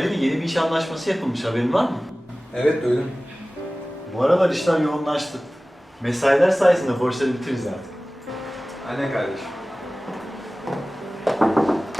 Halil yeni bir iş anlaşması yapılmış haberin var mı? Evet duydum. Bu aralar işler yoğunlaştı. Mesailer sayesinde borçları bitiririz artık. Aynen kardeşim.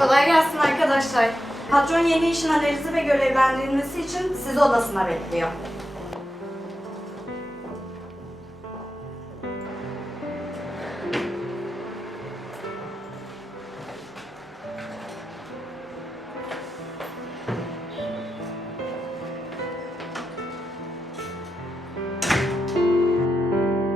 Kolay gelsin arkadaşlar. Patron yeni işin analizi ve görevlendirilmesi için sizi odasına bekliyor.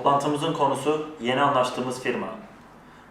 Toplantımızın konusu yeni anlaştığımız firma.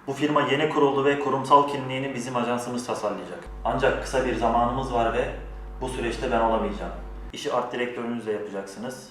Bu firma yeni kuruldu ve kurumsal kimliğini bizim ajansımız tasarlayacak. Ancak kısa bir zamanımız var ve bu süreçte ben olamayacağım. İşi art direktörünüzle yapacaksınız.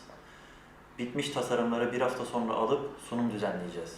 Bitmiş tasarımları bir hafta sonra alıp sunum düzenleyeceğiz.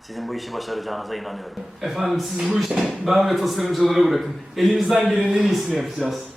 Sizin bu işi başaracağınıza inanıyorum. Efendim siz bu işi ben ve tasarımcılara bırakın. Elimizden gelenin en iyisini yapacağız.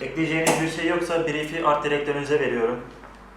Ekleyeceğiniz bir şey yoksa brief'i art direktörünüze veriyorum.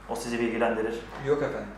O sizi bilgilendirir. Yok efendim.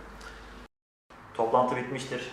Toplantı bitmiştir.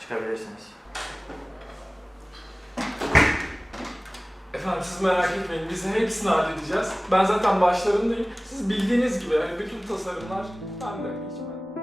Çıkabilirsiniz. Efendim siz merak etmeyin biz hepsini halledeceğiz. Ben zaten başlarındayım. Siz bildiğiniz gibi hani bütün tasarımlar bende. Hiç ben-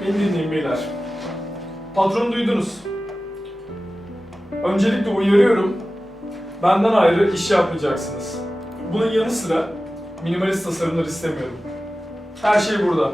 Beni dinleyin beyler. Patronu duydunuz. Öncelikle uyarıyorum. Benden ayrı iş yapmayacaksınız. Bunun yanı sıra minimalist tasarımlar istemiyorum. Her şey burada.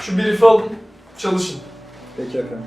Şu brief'i alın, çalışın. Peki efendim.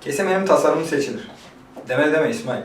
Kesin benim tasarımım seçilir. Deme deme İsmail.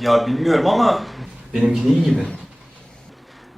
Ya bilmiyorum ama benimki iyi gibi.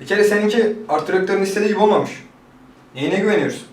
Bir kere seninki art direktörün istediği gibi olmamış. Neyine güveniyorsun?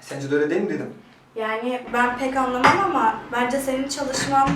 Sence de öyle değil mi dedim? Yani ben pek anlamam ama bence senin çalışman...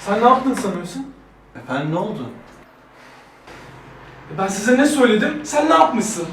Sen ne yaptın sanıyorsun? Efendim ne oldu? E Ben size ne söyledim? Sen ne yapmışsın?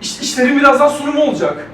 İş, işlerin birazdan sunumu olacak.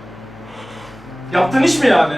Yaptığın iş mi yani?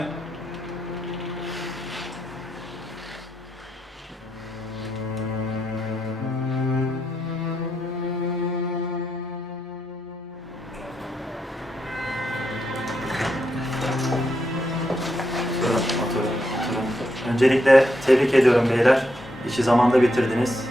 Oturun, oturun, oturun. Öncelikle tebrik ediyorum beyler. İşi zamanda bitirdiniz.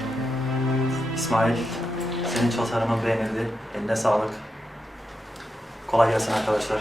İsmail, senin tasarımın beğenildi. Eline sağlık. Kolay gelsin arkadaşlar.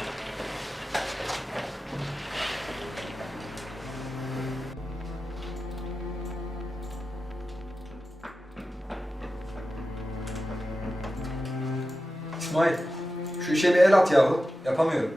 bir şey bir el at yahu. Yapamıyorum.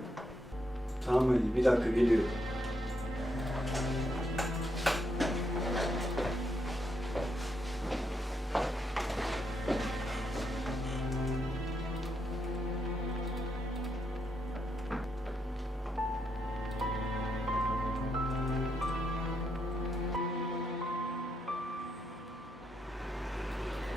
Tamam Ali bir dakika geliyorum.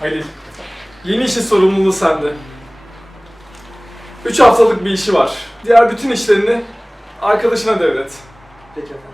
Halil, yeni işin sorumluluğu sende. 3 haftalık bir işi var. Diğer bütün işlerini arkadaşına devret. Peki efendim.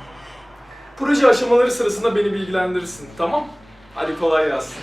Proje aşamaları sırasında beni bilgilendirirsin, tamam? Hadi kolay gelsin.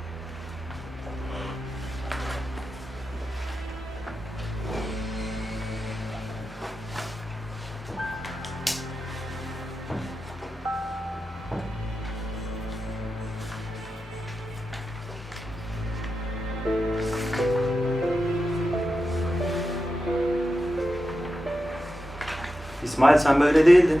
İsmail sen böyle değildin.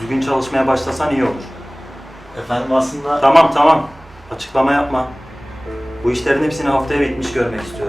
Düzgün çalışmaya başlasan iyi olur. Efendim aslında Tamam tamam. Açıklama yapma. Bu işlerin hepsini haftaya bitmiş görmek istiyorum.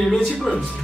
Yemeğe çıkmıyor musun?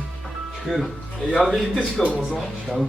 Çıkıyorum. E gel birlikte çıkalım o zaman. Çıkalım.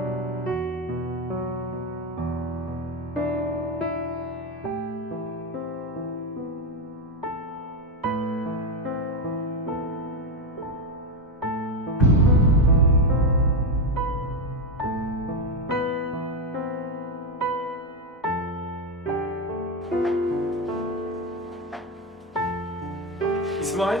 İsmail,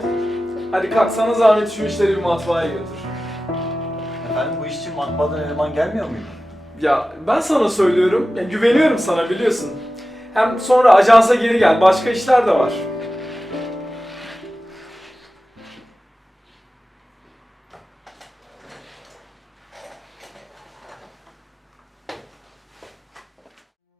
hadi kalk sana zahmet şu işleri bir matbaaya götür. Efendim bu iş için matbaadan eleman gelmiyor muydu? Ya ben sana söylüyorum, ya güveniyorum sana biliyorsun. Hem sonra ajansa geri gel, başka işler de var.